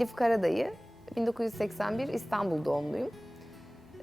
Elif Karadayı, 1981 İstanbul doğumluyum.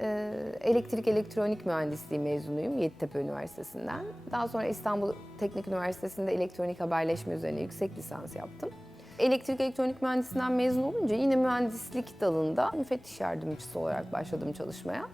Ee, Elektrik elektronik mühendisliği mezunuyum Yeditepe Üniversitesi'nden. Daha sonra İstanbul Teknik Üniversitesi'nde elektronik haberleşme üzerine yüksek lisans yaptım. Elektrik elektronik mühendisinden mezun olunca yine mühendislik dalında müfettiş yardımcısı olarak başladım çalışmaya.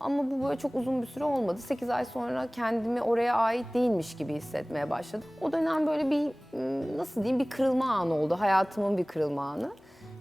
Ama bu böyle çok uzun bir süre olmadı. 8 ay sonra kendimi oraya ait değilmiş gibi hissetmeye başladım. O dönem böyle bir nasıl diyeyim bir kırılma anı oldu. Hayatımın bir kırılma anı.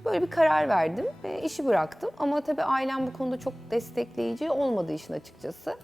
Böyle bir karar verdim ve işi bıraktım. Ama tabii ailem bu konuda çok destekleyici olmadı işin açıkçası.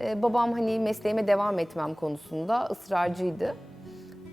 Ee, babam hani mesleğime devam etmem konusunda ısrarcıydı.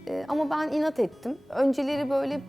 Ee, ama ben inat ettim. Önceleri böyle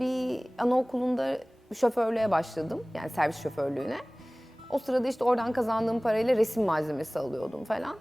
bir anaokulunda şoförlüğe başladım. Yani servis şoförlüğüne. O sırada işte oradan kazandığım parayla resim malzemesi alıyordum falan.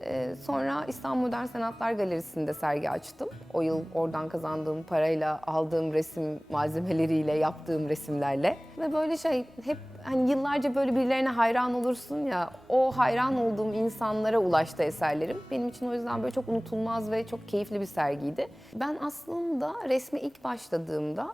Ee, sonra İstanbul Modern Sanatlar Galerisi'nde sergi açtım. O yıl oradan kazandığım parayla aldığım resim malzemeleriyle yaptığım resimlerle. Ve böyle şey hep hani yıllarca böyle birilerine hayran olursun ya o hayran olduğum insanlara ulaştı eserlerim. Benim için o yüzden böyle çok unutulmaz ve çok keyifli bir sergiydi. Ben aslında resme ilk başladığımda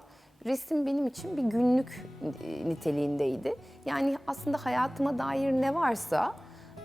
resim benim için bir günlük e, niteliğindeydi. Yani aslında hayatıma dair ne varsa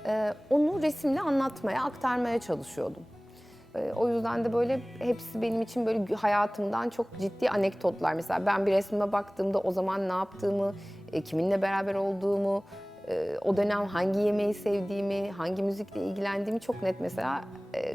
e, onu resimle anlatmaya, aktarmaya çalışıyordum. E, O yüzden de böyle hepsi benim için böyle hayatımdan çok ciddi anekdotlar. Mesela ben bir resmime baktığımda o zaman ne yaptığımı, kiminle beraber olduğumu, o dönem hangi yemeği sevdiğimi, hangi müzikle ilgilendiğimi çok net mesela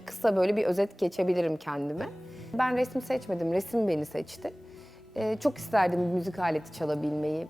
kısa böyle bir özet geçebilirim kendime. Ben resim seçmedim, resim beni seçti. E, Çok isterdim bir müzik aleti çalabilmeyi.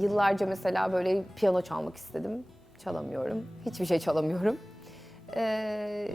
Yıllarca mesela böyle piyano çalmak istedim. Çalamıyorum. Hiçbir şey çalamıyorum. Ee,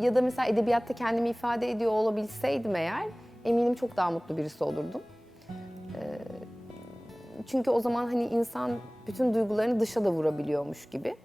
ya da mesela edebiyatta kendimi ifade ediyor olabilseydim eğer eminim çok daha mutlu birisi olurdum. Ee, çünkü o zaman hani insan bütün duygularını dışa da vurabiliyormuş gibi.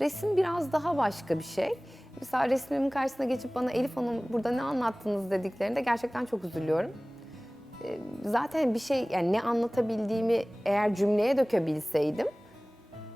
Resim biraz daha başka bir şey. Mesela resmimin karşısına geçip bana Elif Hanım burada ne anlattınız dediklerinde gerçekten çok üzülüyorum Ee, zaten bir şey yani ne anlatabildiğimi eğer cümleye dökebilseydim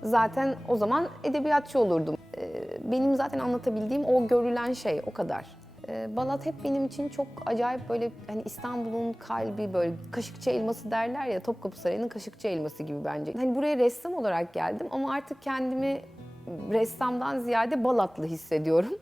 zaten o zaman edebiyatçı olurdum. Ee, Benim zaten anlatabildiğim o görülen şey o kadar. Ee, Balat hep benim için çok acayip böyle hani İstanbul'un kalbi böyle kaşıkçı elması derler ya Topkapı Sarayı'nın kaşıkçı elması gibi bence. Hani buraya ressam olarak geldim ama artık kendimi ressamdan ziyade Balatlı hissediyorum.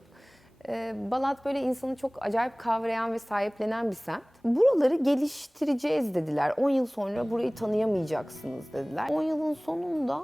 Ee, Balat böyle insanı çok acayip kavrayan ve sahiplenen bir semt. Buraları geliştireceğiz dediler. 10 yıl sonra burayı tanıyamayacaksınız dediler. 10 yılın sonunda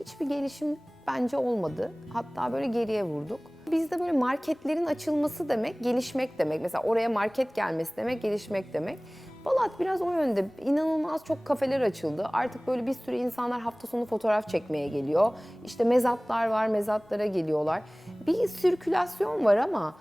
hiçbir gelişim bence olmadı. Hatta böyle geriye vurduk. Bizde böyle marketlerin açılması demek gelişmek demek. Mesela oraya market gelmesi demek gelişmek demek. Balat biraz o yönde. İnanılmaz çok kafeler açıldı. Artık böyle bir sürü insanlar hafta sonu fotoğraf çekmeye geliyor. İşte mezatlar var, mezatlara geliyorlar. Bir sirkülasyon var ama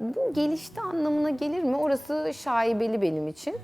bu gelişti anlamına gelir mi? Orası şaibeli benim için.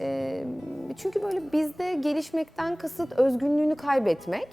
Ee, çünkü böyle bizde gelişmekten kasıt özgünlüğünü kaybetmek.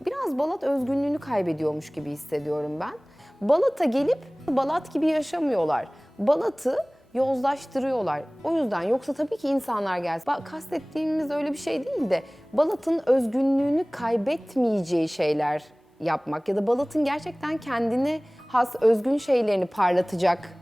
Biraz Balat özgünlüğünü kaybediyormuş gibi hissediyorum ben. Balat'a gelip Balat gibi yaşamıyorlar. Balat'ı yozlaştırıyorlar. O yüzden yoksa tabii ki insanlar gelsin. Ba- Kastettiğimiz öyle bir şey değil de Balat'ın özgünlüğünü kaybetmeyeceği şeyler yapmak ya da Balat'ın gerçekten kendine has özgün şeylerini parlatacak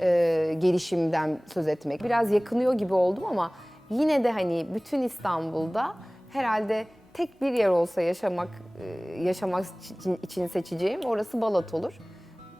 e, gelişimden söz etmek. Biraz yakınıyor gibi oldum ama yine de hani bütün İstanbul'da herhalde tek bir yer olsa yaşamak e, yaşamak için, için seçeceğim orası Balat olur.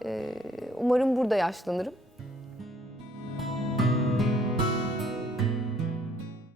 E, umarım burada yaşlanırım.